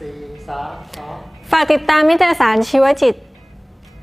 สี่สามสองฝากติดตามนิตยสารชีวจิต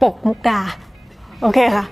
ปกมุกดา โอเคค่ะ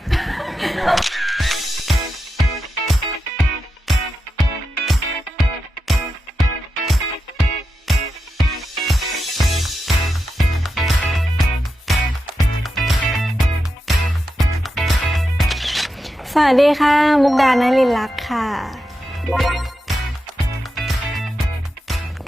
สวัสดีค่ะ มุกดานลินลักษ์ค่ะ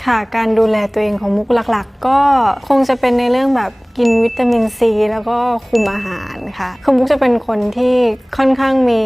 ค่ะการดูแลตัวเองของมุกหลักๆ ก็คงจะเป็นในเรื่องแบบกินวิตามินซีแล้วก็คุมอาหารค่ะคือมุกจะเป็นคนที่ค่อนข้างมี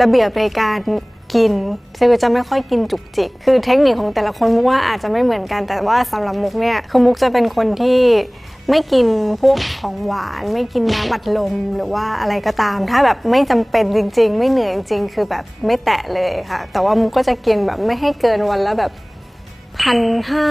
ระเบียบในการกินคือจะไม่ค่อยกินจุกจิก คือเทคนิคของแต่ละคนมุกว่าอาจจะไม่เหมือนกันแต่ว่าสำหรับมุกเนี่ยคือมุกจะเป็นคนที่ไม่กินพวกของหวานไม่กินน้ำอัดลมหรือว่าอะไรก็ตาม ถ้าแบบไม่จำเป็นจริง ๆ ไม่เหนื่อยจริงๆคือแบบไม่แตะเลยค่ะ แต่ว่ามุกก็จะกินแบบไม่ให้เกินวันละแบบ พันห้า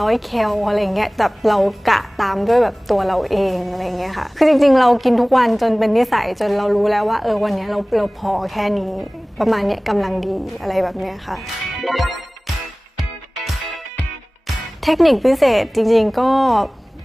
ร้อยแคลอะไรเงี้ยแต่เรากะตามด้วยแบบตัวเราเองอะไรเงี้ยค่ะ คือจริงๆ เรากินทุกวันจนเป็นนิสัยจนเรารู้แล้วว่าเออวันนี้เราเราพอแค่นี้ประมาณเนี้ยกำลังดีอะไรแบบเนี้ยค่ะเทคนิคพิเศษจริงๆก็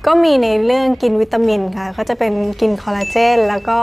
ก็มีในเรื่องกินวิตามินค่ะ ก็จะเป็นกินคอลลาเจน แล้วก็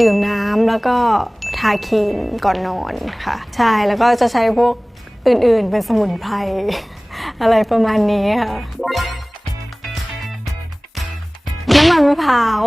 ดื่มน้ำแล้วก็ทาครีมก่อนนอนค่ะ ใช่แล้วก็จะใช้พวกอื่นๆ เป็นสมุนไพร อะไรประมาณนี้ค่ะน้ำมันมะพร้าว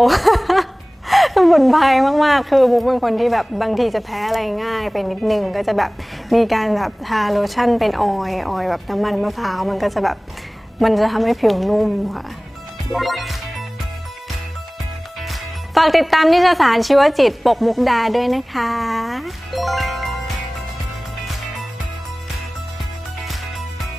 สมุนไพรมาก ๆ คือมุกเป็นคนที่แบบบางทีจะแพ้อะไรง่ายไปนิดนึง ก็จะแบบมีการแบบทาโลชั่นเป็นออยออยแบบน้ำมันมะพร้าวมันก็จะแบบมันจะทำให้ผิวนุ่มค่ะฝากติดตามนิตยสารชีวจิตปกมุกดาด้วยนะคะ